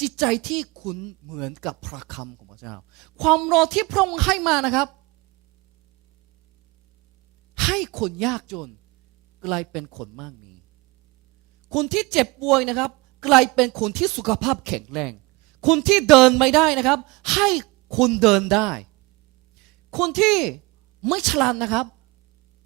จิตใจที่คุณเหมือนกับพระคำของพระเจ้า ความรอที่พระองค์ให้มานะครับ ให้คนยากจน กลายเป็นคนมากมี คนที่เจ็บป่วยนะครับ กลายเป็นคนที่สุขภาพแข็งแรง คนที่เดินไม่ได้นะครับ ให้คุณเดินได้ คนที่ไม่ฉลาดนะครับ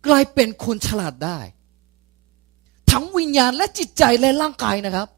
กลายเป็นคนฉลาดได้ ทั้งวิญญาณและจิตใจและร่างกายนะครับ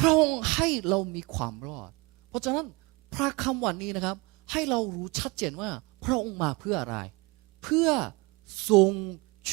พระองค์ให้เรามีความรอด เพราะฉะนั้นพระคำวันนี้นะครับ ให้เรารู้ชัดเจนว่า พระองค์มาเพื่ออะไร เพื่อทรง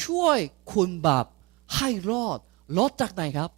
ช่วยคุณบาปให้รอดรอดจากไหนครับ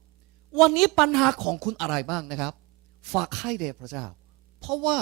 วันนี้ปัญหาของคุณอะไรบ้างนะครับ ฝากให้แด่พระเจ้า เพราะว่า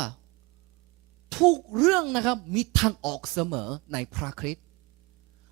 ทุกเรื่องนะครับมีทางออกเสมอในพระคริสต์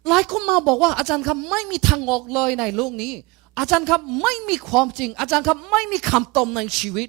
หลายคนมาบอกว่าอาจารย์ครับไม่มีทางออกเลยในโลกนี้ อาจารย์ครับไม่มีความจริง อาจารย์ครับไม่มีคำตอบในชีวิต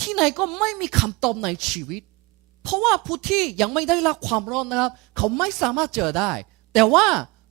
ที่ไหนก็ไม่มีคำตอบในชีวิต เพราะว่าผู้ที่ยังไม่ได้รับความรอดนะครับ เขาไม่สามารถเจอได้ แต่ว่า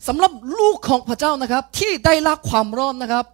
สำหรับลูกของพระเจ้านะครับ ที่ได้รับความรอดนะครับ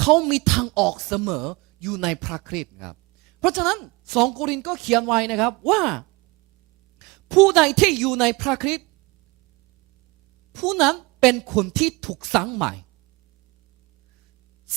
เขามีทางออกเสมออยู่ในพระคริสต์ครับ เพราะฉะนั้นสองโครินก็เขียนไว้นะครับว่า ผู้ใดที่อยู่ในพระคริสต์ผู้นั้นเป็นคนที่ถูกสร้างใหม่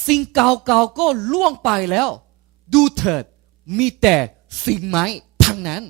สิ่งเก่าๆก็ล่วงไปแล้ว ดูเถิดมีแต่สิ่งใหม่ทั้งนั้น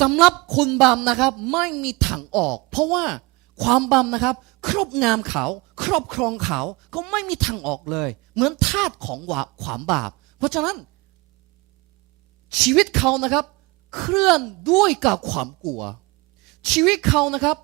สำหรับคนบาปนะครับ ไม่มีทางออก เพราะว่าความบาปนะครับ ครอบงามเขา ครอบครองเขาก็ไม่มีทางออกเลย เหมือนทาสของวาความบาป เพราะฉะนั้น ชีวิตเขานะครับ เคลื่อนด้วยกับความกลัว ชีวิตเขานะครับ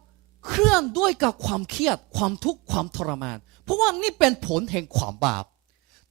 เคลื่อนด้วยกับความเครียด ความทุกข์ความทรมาน เพราะว่านี่เป็นผลแห่งความบาป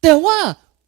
แต่ว่า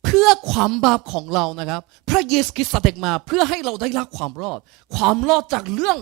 เพื่อความบาปของเรานะครับ พระเยซูคริสต์เสด็จมาเพื่อให้เราได้รับความรอด ความรอดจากเรื่อง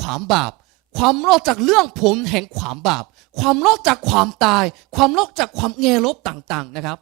ความบาป ความรอดจากเรื่องผลแห่งความบาป ความรอดจากความตาย ความรอดจากความแง่ลบต่างๆนะครับ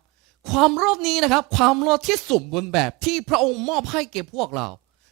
ความรอดนี้นะครับ ความรอดที่สมบูรณ์แบบที่พระองค์มอบให้แก่พวกเรา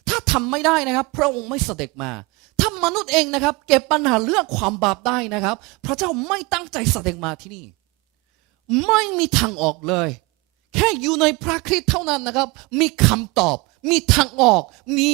ถ้าทำไม่ได้นะครับ พระองค์ไม่เสด็จมาถ้ามนุษย์เองนะครับ เก็บปัญหาเรื่องความบาปได้นะครับ พระเจ้าไม่ตั้งใจเสด็จมาที่นี่ ไม่มีทางออกเลย แค่อยู่ในพระคริสต์เท่านั้นนะครับ มีคำตอบ มีทางออก มี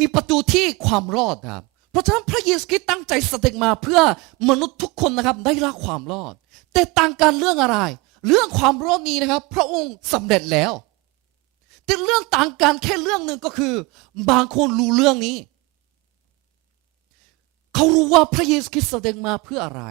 มีประตูที่ความรอดครับ เพราะฉะนั้นพระเยซูคริสต์ตั้งใจเสด็จมาเพื่อมนุษย์ทุกคนนะครับได้รับความรอด แต่ต่างกันเรื่องอะไร เรื่องความรอดนี้นะครับ พระองค์สำเร็จแล้ว แต่เรื่องต่างกันแค่เรื่องหนึ่งก็คือ บางคนรู้เรื่องนี้ เขารู้ว่าพระเยซูคริสต์แสดงมาเพื่ออะไร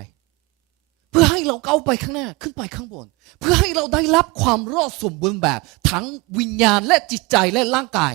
เพื่อให้เราเก้าไปข้างหน้าขึ้นไปข้างบน เพื่อให้เราได้รับความรอดสมบูรณ์แบบ ทั้งวิญญาณและจิตใจและร่างกาย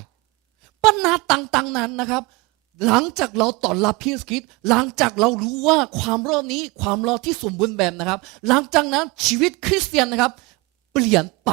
ปัญหาต่างๆนั้นนะครับ หลังจากเราตอนรับพระเยซูคริสต์หลังจากเรารู้ว่าความรอดนี้ความรอดที่สมบูรณ์แบบนะครับ หลังจากนั้นชีวิตคริสเตียนนะครับ เปลี่ยนไป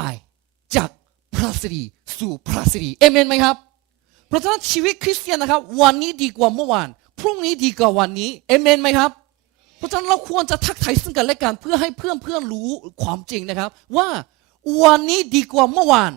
จากพระสิริสู่พระสิริเอเมนไหมครับ เพราะฉะนั้นชีวิตคริสเตียนนะครับ วันนี้ดีกว่าเมื่อวาน พรุ่งนี้ดีกว่าวันนี้เอเมนไหมครับ เพราะฉะนั้นเราควรจะทักทายซึ่งกันและกันเพื่อให้เพื่อนเพื่อนรู้ความจริงนะครับ ว่าวันนี้ดีกว่าเมื่อวาน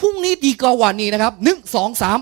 พรุ่งนี้ดีกว่าวันนี้นะครับหนึ่งสองสาม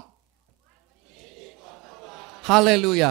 ฮาเลลูยา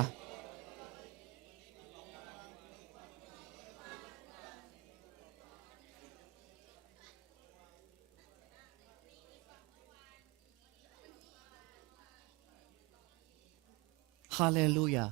ฮาเลลูยา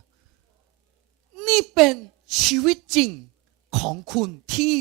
นี่เป็น ชีวิตจริงของคุณที่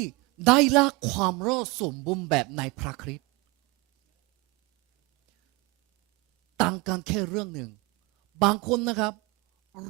ได้รับความรอดสมบูรณ์แบบในพระคริสต์ต่างกันแค่เรื่องหนึ่ง บางคนนะครับ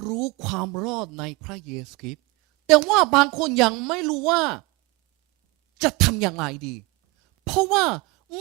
รู้ความรอดในพระเยซูคริสต์แต่ว่าบางคนยังไม่รู้ว่าจะทำอย่างไรดี เพราะว่า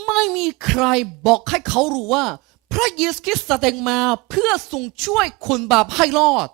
ไม่มีใครบอกให้เขารู้ว่า พระเยซูคริสต์แสดงมาเพื่อทรงช่วยคนบาปให้รอด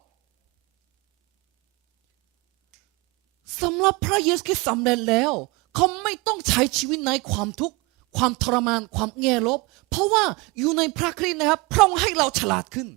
สำหรับพระเยซูคริสต์สำเร็จแล้ว เขาไม่ต้องใช้ชีวิตในความทุกข์ ความทรมาน ความแง่ลบ เพราะว่าอยู่ในพระคริสต์นะครับ พระองค์ให้เราฉลาดขึ้น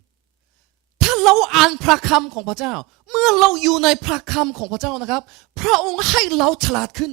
ถ้าเราอ่านพระคำของพระเจ้า เมื่อเราอยู่ในพระคำของพระเจ้านะครับ พระองค์ให้เราฉลาดขึ้น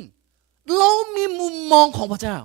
เรามีมุมมองของพระเจ้า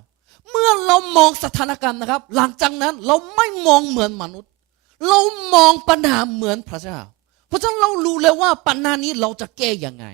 เมื่อเรามองสถานการณ์นะครับ หลังจากนั้นเราไม่มองเหมือนมนุษย์ เรามองปัญหาเหมือนพระเจ้า เพราะฉะนั้นเรารู้เลยว่าปัญหานี้เราจะแก้ยังไง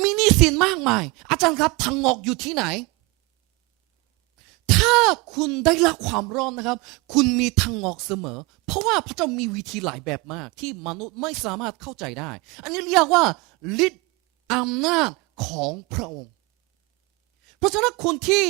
มีหนี้สินมากมาย อาจารย์ครับทางออกอยู่ที่ไหน ถ้าคุณได้รับความรอดนะครับ คุณมีทางออกเสมอ เพราะว่าพระเจ้ามีวิธีหลายแบบมาก ที่มนุษย์ไม่สามารถเข้าใจได้ อันนี้เรียกว่าฤทธิ์อำนาจของพระองค์ เพราะฉะนั้นคนที่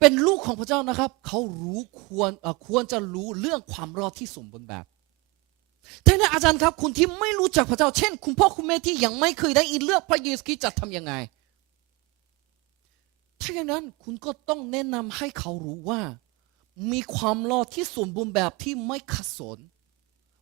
เป็นลูกของพระเจ้านะครับ เขารู้ควรควรจะรู้เรื่องความรอดที่สมบูรณ์แบบ แต่นะอาจารย์ครับคุณที่ไม่รู้จักพระเจ้า เช่น คุณพ่อคุณแม่ที่ยังไม่เคยได้ยินเรื่องพระเยซูคริสต์จะทำยังไง ถ้าอย่างนั้นคุณก็ต้องแนะนำให้เขารู้ว่า มีความรอดที่สมบูรณ์แบบที่ไม่ขัดสน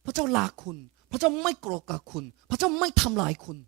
พระเจ้าลาคุณ พระเจ้าไม่โกรธกับคุณ พระเจ้าไม่ทำลายคุณ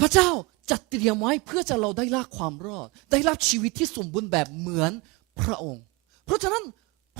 พระเจ้าจัดเตรียมไว้เพื่อจะเราได้รับความรอด ได้รับชีวิตที่สมบูรณ์แบบเหมือนพระองค์ เพราะฉะนั้น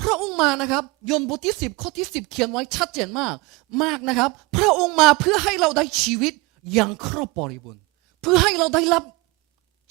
พระองค์มานะครับยนบทที่10ข้อที่ 10 เขียนไว้ชัดเจนมากมากนะครับ พระองค์มาเพื่อให้เราได้ชีวิตอย่างครบบริบูรณ์เพื่อให้เราได้รับ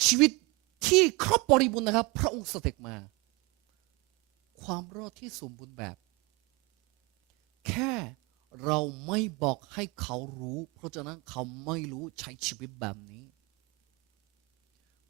ชีวิตที่ครบบริบูรณ์นะครับ พระองค์เสด็จมา ความรอดที่สมบูรณ์แบบ แค่เราไม่บอกให้เขารู้ เพราะฉะนั้นเขาไม่รู้ใช้ชีวิตแบบนี้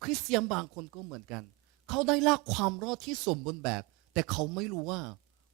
คริสเตียนบางคนก็เหมือนกัน เขาได้รับความรอดที่สมบูรณ์แบบ แต่เขาไม่รู้ว่า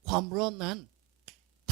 ความรอดนั้น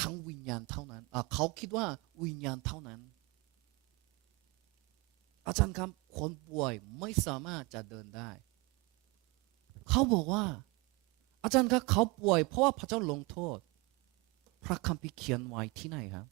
ทั้งวิญญาณเท่านั้นเขาคิดว่าวิญญาณเท่านั้น อาจารย์ครับคนป่วยไม่สามารถจะเดินได้ เขาบอกว่า อาจารย์ครับเขาป่วยเพราะว่าพระเจ้าลงโทษ พระคัมภีร์เขียนไว้ที่ไหนครับ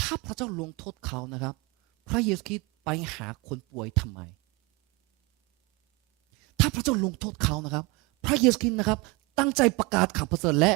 ถ้าพระเจ้าลงโทษเขานะครับ พระเยซูคริสต์ไปหาคนป่วยทำไม ถ้าพระเจ้าลงโทษเขานะครับ พระเยซูคริสต์นะครับ ตั้งใจประกาศข่าวประเสริฐและ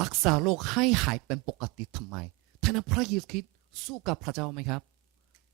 รักษาโรคให้หายเป็นปกติทำไมท่านั้นพระเยซูคริสต์สู้กับพระเจ้าไหมครับ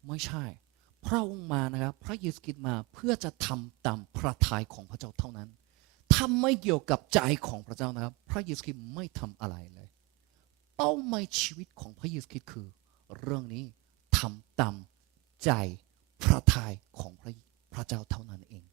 ไม่ใช่ พระองค์มานะครับ พระเยซูคริสต์มาเพื่อจะทำตามพระทัยของพระเจ้าเท่านั้นถ้าไม่เกี่ยวกับใจของพระเจ้านะครับ พระเยซูคริสต์ไม่ทำอะไรเลย เป้าหมายชีวิตของพระเยซูคริสต์คือ เรื่องนี้ทำตามใจพระทัยของพระพระเจ้าเท่านั้นเอง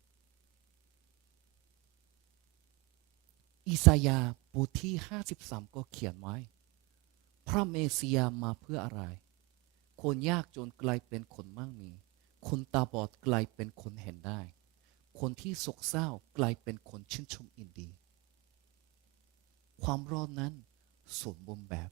อิสยาบทที่ 53 ก็เขียนไว้ พระเมสสิยามาเพื่ออะไร คนยากจนกลายเป็นคนมั่งมี คนตาบอดกลายเป็นคนเห็นได้ คนที่โศกเศร้ากลายเป็นคนชื่นชมอินดี ความรอดนั้นสมบูรณ์แบบ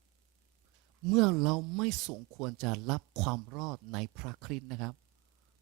เมื่อเราไม่สมควรจะรับความรอดในพระคริสต์นะครับ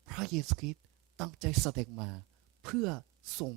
พระเยซูคริสต์ตั้งใจแสดงมาเพื่อส่ง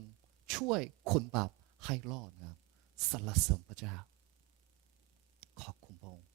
ช่วยคนบาป ให้รอดนะครับสรรเสริญพระเจ้า ขอบคุณพระองค์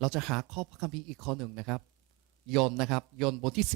เราจะหาข้อพระคัมภีร์อีกข้อหนึ่งนะครับโยนนะครับโยนบทที่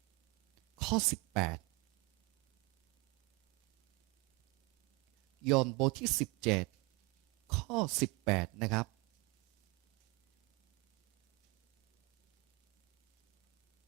17 ข้อ 18โยนบทที่ 17 ข้อ 18 นะครับ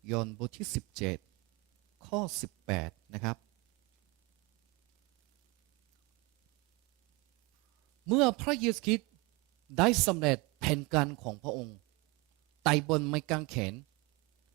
โยนบทที่ 17 ข้อ 18 นะครับ เมื่อพระเยซูคริสต์ได้สำเร็จแผนการของพระองค์ไต่บนไม้กางเขน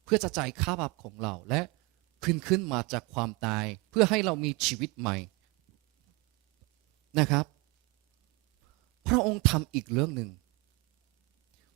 เพื่อจะจ่ายค่าบาปของเราและขึ้นขึ้นมาจากความตาย เพื่อให้เรามีชีวิตใหม่นะครับ พระองค์ทำอีกเรื่องหนึ่ง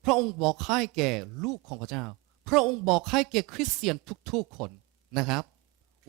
พระองค์บอกให้แก่ลูกของพระเจ้า พระองค์บอกให้แก่คริสเตียนทุกๆคนนะครับ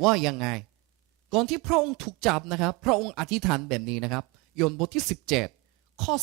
ว่ายังไง ก่อนที่พระองค์ถูกจับนะครับ พระองค์อธิษฐานแบบนี้นะครับโยนบทที่ 17 ข้อ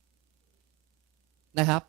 18 นะครับ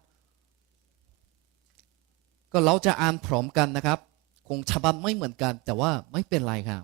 ก็เราจะอ่านพร้อมกันนะครับ คงฉบับไม่เหมือนกัน แต่ว่าไม่เป็นไรครับ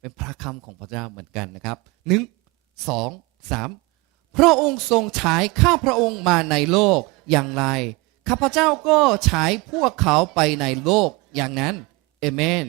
เป็นพระคำของพระเจ้าเหมือนกันนะครับหนึ่งสองสามพระองค์ทรงฉายข้าพระองค์มาในโลกอย่างไร ข้าพเจ้าก็ฉายพวกเขาไปในโลกอย่างนั้นเอเมน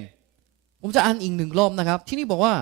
ผมจะอ่านอีกหนึ่งรอบนะครับ ที่นี่บอกว่า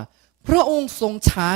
พระองค์ทรงใช้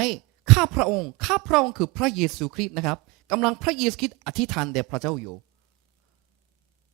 ข้าพระองค์ ข้าพระองค์คือพระเยซูคริสต์นะครับกำลังพระเยซูคริสต์อธิษฐานแด่พระเจ้าอยู่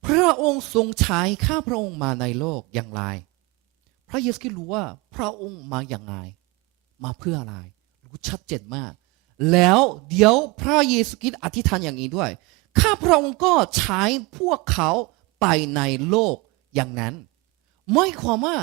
พระองค์ทรงใช้ข้าพระองค์มาในโลกอย่างไร พระเยซูคริสต์รู้ว่าพระองค์มาอย่างไร มาเพื่ออะไร รู้ชัดเจนมาก แล้วเดี๋ยวพระเยซูคริสต์อธิษฐานอย่างนี้ด้วย ข้าพระองค์ก็ใช้พวกเขาไปในโลกอย่างนั้นไม่ความว่า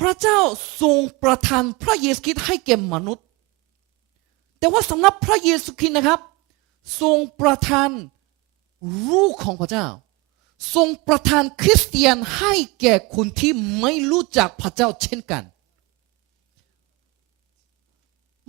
พระเจ้าทรงประทานพระเยซูคริสต์ให้แก่มนุษย์ แต่ว่าสำหรับพระเยซูคริสต์นะครับ ทรงประทานลูกของพระเจ้า ทรงประทานคริสเตียนให้แก่คนที่ไม่รู้จักพระเจ้าเช่นกัน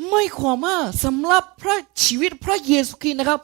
ไม่ความว่าสำหรับพระชีวิตพระเยซูคริสต์นะครับ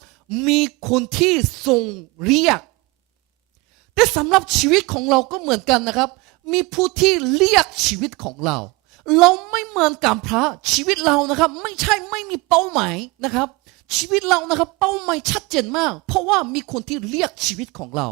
มีคนที่ทรงเรียก แต่สำหรับชีวิตของเราก็เหมือนกันนะครับ มีผู้ที่เรียกชีวิตของเรา เราไม่เหมือนกับพระชีวิตเรานะครับ ไม่ใช่ไม่มีเป้าหมายนะครับ ชีวิตเรานะครับ เป้าหมายชัดเจนมาก เพราะว่ามีคนที่เรียกชีวิตของเรา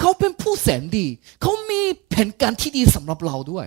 เขาเป็นผู้แสนดี เขามีแผนการที่ดีสำหรับเราด้วย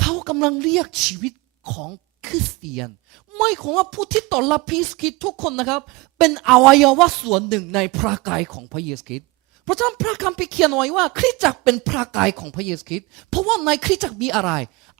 เขากำลังเรียกชีวิตของคริสเตียน ไม่ของว่าผู้ที่ต้อรับพระเยซูคริสต์ทุกคนนะครับ เป็นอวัยวะส่วนหนึ่งในพระกายของพระเยซูคริสต์เพราะฉะนั้นพระคัมภีร์เขียนไว้ว่าคริสตจักรเป็นพระกายของพระเยซูคริสต์เพราะว่าในคริสตจักรมีอะไร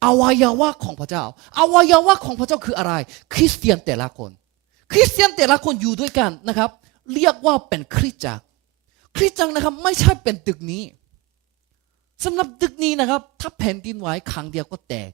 อวัยวะของพระเจ้าอวัยวะของพระเจ้าคืออะไร คริสเตียนแต่ละคน คริสเตียนแต่ละคนอยู่ด้วยกันนะครับ เรียกว่าเป็นคริสตจักร คริสตจักรนะครับไม่ใช่เป็นตึกนี้สำหรับตึกนี้นะครับ ถ้าแผ่นดินไหวครั้งเดียวก็แตก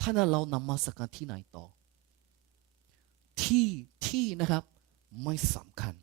ถ้านเรานำมาสกการที่ไหนต่อ ที่ที่นะครับไม่สำคัญ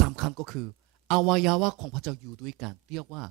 สำคัญก็คือ อวัยวะของพระเจ้าอยู่ด้วยกัน เรียกว่า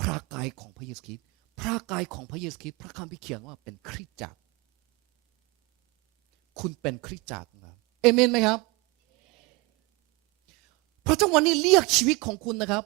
พระกายของพระเยซูคริสต์ พระกายของพระเยซูคริสต์พระคัมภีร์เขียนว่าเป็นคริสตจักร คุณเป็นคริสตจักรนะเอเมนไหมครับ พระเจ้าวันนี้เรียกชีวิตของคุณนะครับ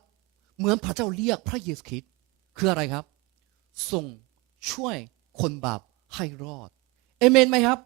เหมือนพระเจ้าเรียกพระเยซูคริสต์คืออะไรครับส่งช่วยคนบาปให้รอดเอเมนไหมครับ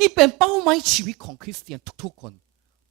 นี่เป็นเป้าหมายชีวิตของคริสเตียนทุก ๆ คน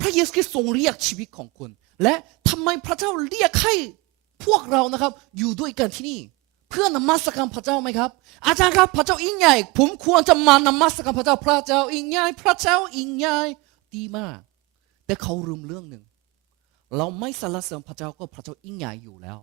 พระเยซูคริสต์ทรงเรียกชีวิตของคุณ และทำไมพระเจ้าเรียกให้พวกเรานะครับ อยู่ด้วยกันที่นี่ พื่อนมัสการพระเจ้าไหมครับ อาจารย์ครับพระเจ้ายิ่งใหญ่ ผมควรจะมานมัสการพระเจ้าพระเจ้ายิ่งใหญ่พระเจ้ายิ่งใหญ่ดีมาก แต่เขาลืมเรื่องหนึ่งเราไม่สรรเสริญพระเจ้าก็พระเจ้ายิ่งใหญ่อยู่แล้ว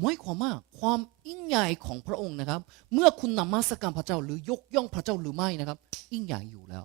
หมายความว่าความยิ่งใหญ่ของพระองค์นะครับ เมื่อคุณนมัสการพระเจ้าหรือยกย่องพระเจ้าหรือไม่นะครับยิ่งใหญ่อยู่แล้ว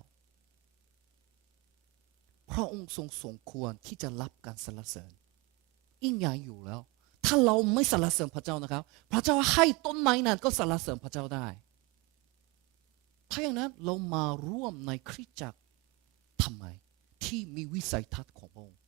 พระองค์ทรงสมควรที่จะรับการสรรเสริญยิ่งใหญ่อยู่แล้ว ถ้าเราไม่สรรเสริญพระเจ้านะครับ พระเจ้าให้ต้นไม้นั้นก็สรรเสริญพระเจ้าได้ถ้าอย่างนั้นเรามาร่วมในคริสตจักรทำไมที่มีวิสัยทัศน์ของพระองค์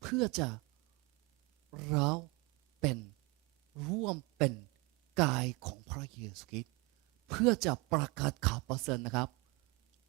เพื่อจะเราเป็นร่วมเป็นกายของพระเยซูคริสต์เพื่อจะประกาศข่าวประเสริฐนะครับ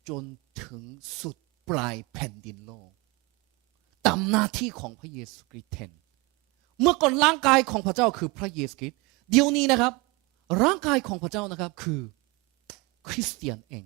จนถึงสุดปลายแผ่นดินโลกตามหน้าที่ของพระเยซูคริสต์แทน เมื่อก่อนร่างกายของพระเจ้าคือพระเยซูคริสต์เดี๋ยวนี้นะครับ ร่างกายของพระเจ้านะครับคือคริสเตียนเอง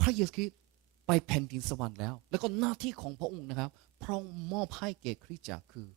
พระเยซูคริสต์ไปแผ่นดินสวรรค์แล้ว แล้วก็หน้าที่ของพระองค์นะครับพระองค์มอบให้แก่คริสตจักรคือ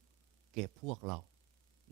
แก่พวกเรา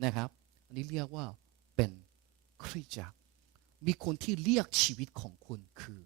นะครับ อันนี้เรียกว่าเป็นคริสตจักรมีคนที่เรียกชีวิตของคุณคือ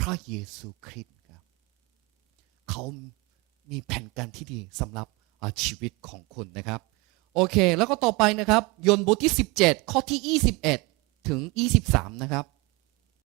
พระเยซูคริสต์ครับเขามีแผนการที่ดีสำหรับชีวิตของคุณนะครับ โอเค แล้วก็ต่อไปนะครับ ยนต์บทที่ 17 ข้อที่ 21 ถึง 23 นะครับ